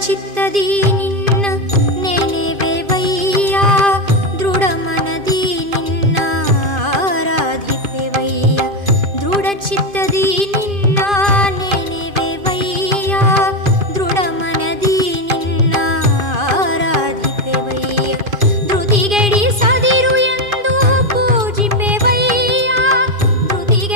चित्तदीनि